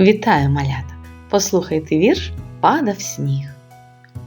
Вітаю, малята! Послухайте вірш Падав сніг.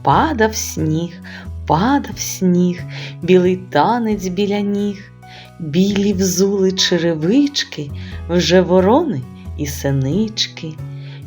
Падав сніг, падав сніг, білий танець біля ніг, білі взули черевички, вже ворони і синички,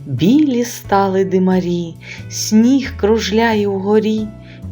білі стали димарі, сніг кружляє угорі,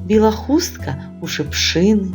біла хустка у шипшини,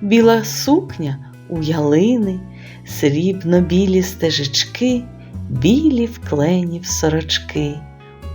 біла сукня у ялини, срібно білі стежечки, білі вкленів сорочки.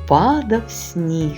Падав сніг,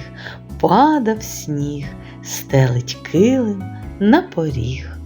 падав сніг, стелить килим на поріг.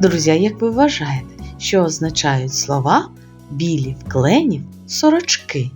Друзі, як ви вважаєте, що означають слова білі вкленів сорочки?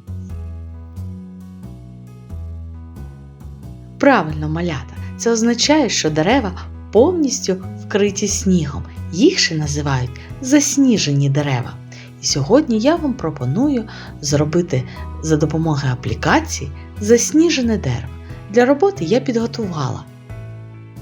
Правильно, малята, це означає, що дерева повністю вкриті снігом. Їх ще називають засніжені дерева. І сьогодні я вам пропоную зробити за допомогою аплікації засніжене дерево. Для роботи я підготувала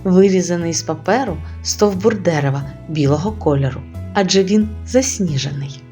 вирізаний з паперу стовбур дерева білого кольору, адже він засніжений,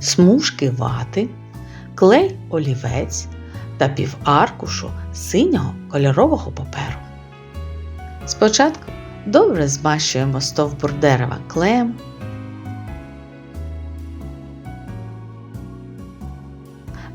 смужки вати, клей олівець та піваркушу синього кольорового паперу. Спочатку добре змащуємо стовбур дерева клеєм.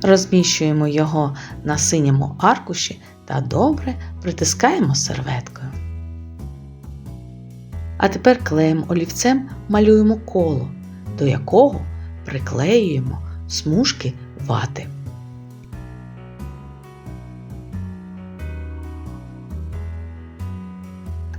Розміщуємо його на синьому аркуші та добре притискаємо серветкою. А тепер клеєм олівцем малюємо коло, до якого приклеюємо смужки вати.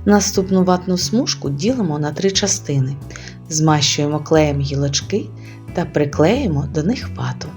Наступну ватну смужку ділимо на три частини, змащуємо клеєм гілочки та приклеїмо до них вату.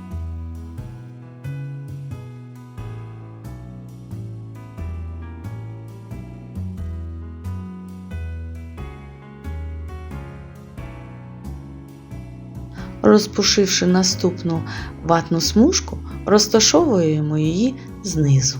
Розпушивши наступну ватну смужку, розташовуємо її знизу.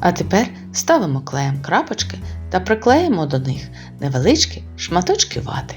А тепер ставимо клеєм крапочки та приклеїмо до них невеличкі шматочки вати.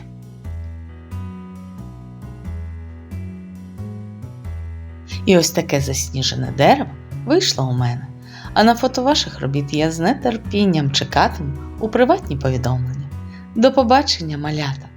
І ось таке засніжене дерево вийшло у мене. А на фото ваших робіт я з нетерпінням чекатиму у приватні повідомлення. До побачення, малята!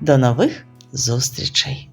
До нових зустрічей!